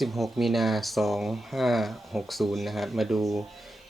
16 มีนา 2560 นะครับ มาดู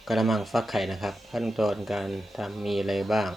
กระมังฟักไข่นะครับ ขั้นตอนการทำมีอะไรบ้าง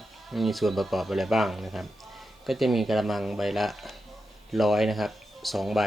มีส่วนประกอบอะไรบ้างนะครับ ก็จะมีกระมังใบละร้อยนะครับสองใบ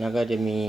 แล้วก็จะมี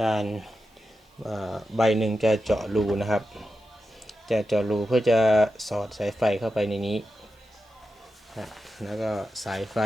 การใบหนึ่งจะเจาะรูนะครับ จะเจาะรูเพื่อจะสอดสายไฟเข้าไปในนี้นะแล้วก็สายไฟ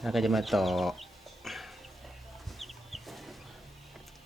แล้วก็จะมาต่อ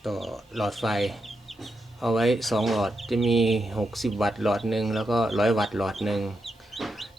ต่อหลอดไฟ เอาไว้ 2 หลอดจะมี 60 วัตต์หลอดหนึ่งแล้วก็ 100 วัตต์หลอดหนึ่ง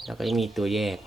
แล้วก็จะมีตัวแยก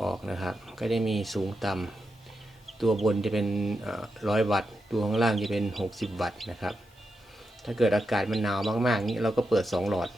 ออกนะครับ ก็ได้มีสูงต่ำตัวบนจะเป็นร้อยวัตต์ ตัวข้างล่างจะเป็น 60 วัตต์นะครับ ถ้าเกิดอากาศมันหนาวมากๆนี้เราก็เปิด 2 หลอด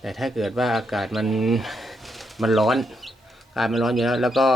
แต่ถ้าเกิดว่าอากาศมันมันร้อนอากาศมันร้อนอยู่แล้วแล้วก็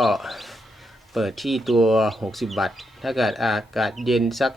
เปิดที่ตัว 60 วัตต์ ถ้าเกิดอากาศเย็นสัก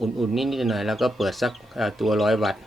อุ่นๆนิดๆหน่อยๆแล้วก็เปิดสักตัวร้อยวัตต์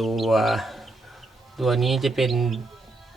ตัวตัวนี้จะเป็น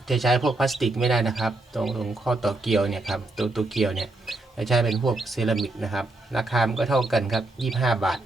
จะใช้พวกพลาสติกไม่ได้นะครับ ตรงตรงข้อต่อเกลียวเนี่ยครับตัวตัวเกลียวเนี่ยจะใช้เป็นพวกเซรามิกนะครับ ราคามันก็เท่ากันครับ25บาท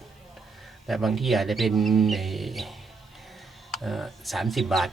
แต่บางที่อาจจะเป็นในสามสิบบาท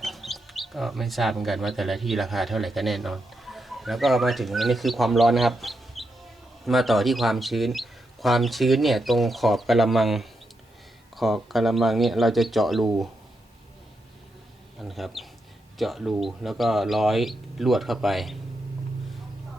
ก็ไม่ทราบเหมือนกันว่าแต่ละที่ราคาเท่าไหร่ก็แน่นอน แล้วก็มาถึงนนี้คือความร้อนนะครับ มาต่อที่ความชื้น ความชื้นเนี่ยตรงขอบกระมัง ขอบกระมังเนี่ยเราจะเจาะรูนะครับ เจาะรูแล้วก็ร้อยลวดเข้าไป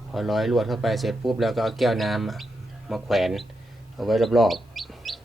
พอร้อยลวดเข้าไปเสร็จปุ๊บแล้วก็เอาแก้วน้ำอะมาแขวนเอาไว้รอบ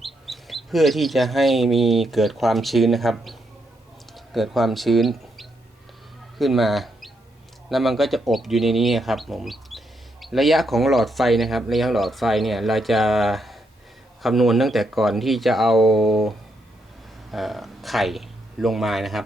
ๆ เพื่อที่จะให้มีเกิดความชื้นนะครับ เกิดความชื้นขึ้นมา แล้วมันก็จะอบอยู่ในนี้ครับผม ระยะของหลอดไฟนะครับ ระยะหลอดไฟเนี่ยเราจะคำนวณตั้งแต่ก่อนที่จะเอาไข่ลงมานะครับ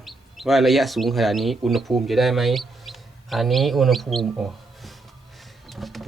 ว่าระยะสูงขนาดนี้อุณหภูมิจะได้ไหมอันนี้อุณหภูมิโอ้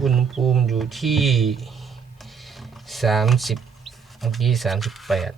อุณหภูมิอยู่ที่สามสิบเมื่อกี้สามสิบแปด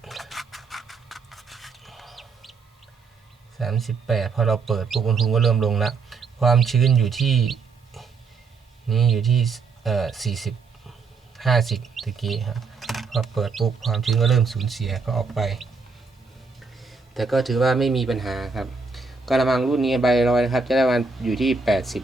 สามสิบแปดพอเราเปิดปุ๊บอุณหภูมิก็เริ่มลงละความชื้นอยู่ที่ นี่อยู่ที่เอ่อสี่สิบห้าสิบตะกี้ครับพอเปิดปุ๊บความชื้นก็เริ่มสูญเสียก็ออกไป แต่ก็ถือว่าไม่มีปัญหาครับกระมังรุ่นนี้ใบลอยนะครับ จะได้ประมาณอยู่ที่แปดสิบ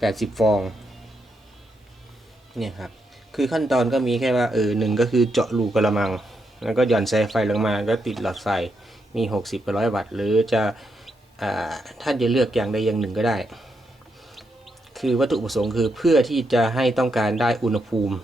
แปดสิบฟองเนี่ยครับ คือขั้นตอนก็มีแค่ว่าเออหนึ่งก็คือเจาะรูกระมัง แล้วก็หย่อนสายไฟลงมาก็ติดหลอดไฟมี 60กับร้อยวัตต์ หรือจะอ่าท่านจะเลือกอย่างใดอย่างหนึ่งก็ได้ คือวัตถุประสงค์คือเพื่อที่จะให้ต้องการได้อุณหภูมิ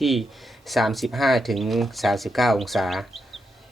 ที่ 35ถึง39 องศา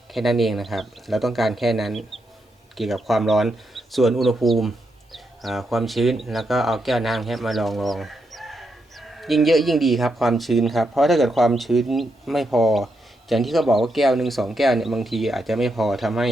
แค่นั้นเองนะครับ เราต้องการแค่นั้นเกี่ยวกับความร้อนส่วนอุณหภูมิความชื้นแล้วก็เอาแก้วน้ำครับมาลองลองยิ่งเยอะยิ่งดีครับความชื้นครับ เพราะถ้าเกิดความชื้นไม่พออย่างที่เขาบอกว่าแก้วหนึ่งสองแก้วเนี่ยบางทีอาจจะไม่พอทำให้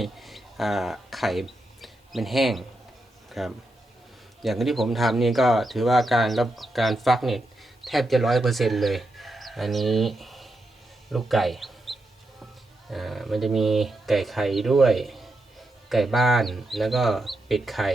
ไข่มันแห้งครับ อย่างที่ผมทำนี่ก็ถือว่าการรับการฟักเนี่ยแทบจะร้อยเปอร์เซ็นต์เลย อันนี้ลูกไก่ อ่า มันจะมีไก่ไข่ด้วย ไก่บ้าน แล้วก็เป็ดไข่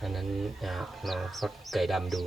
อันนั้นอ่าลองฟักไก่ดำดู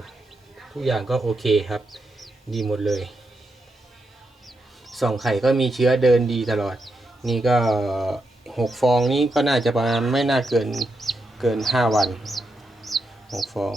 ทุกอย่างก็โอเคครับ ดีหมดเลย ส่องไข่ก็มีเชื้อเดินดีตลอด นี่ก็หกฟองนี้ก็น่าจะประมาณไม่น่าเกินเกินห้าวัน หกฟอง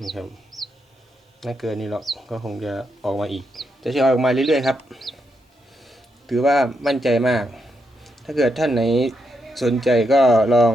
นี่ครับไม่เกินนี้หรอกก็คงจะออกมาอีก จะจะออกมาเรื่อยๆครับ ถือว่ามั่นใจมาก ถ้าเกิดท่านไหนสนใจก็ลอง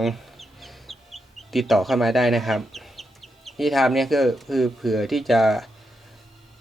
ติดต่อเข้ามาได้นะครับ ที่ทำเนี่ยก็คือเผื่อที่จะ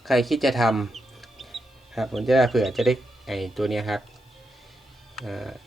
ใครคิดจะทำครับผมจะเผื่อจะได้ไอตัวเนี้ยครับ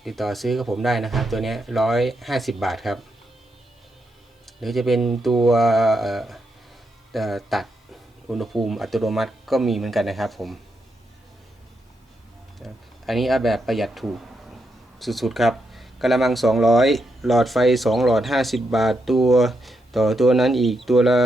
ติดต่อซื้อกับผมได้นะครับ ตัวเนี้ร้อยห้าสิบบาทครับ หรือจะเป็นตัวตัดอุณหภูมิอัตโนมัติก็มีเหมือนกันนะครับผม อันนี้เอาแบบประหยัดถูกสุดๆครับกระมัง 200 หลอดไฟ 2 หลอด 50 บาทตัวต่อตัวนั้นอีกตัวละ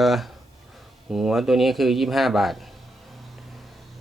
หัวตัวนี้คือ 25 บาท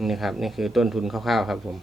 นี่ครับนี่คือต้นทุนคร่าวๆครับผม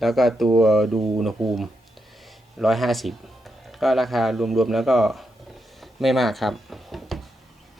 แล้วก็ตัวดูอุณหภูมิ 150 ก็ราคารวมๆแล้วก็ ไม่มากครับ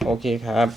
โอเคครับ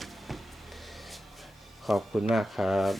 ขอบคุณมากครับ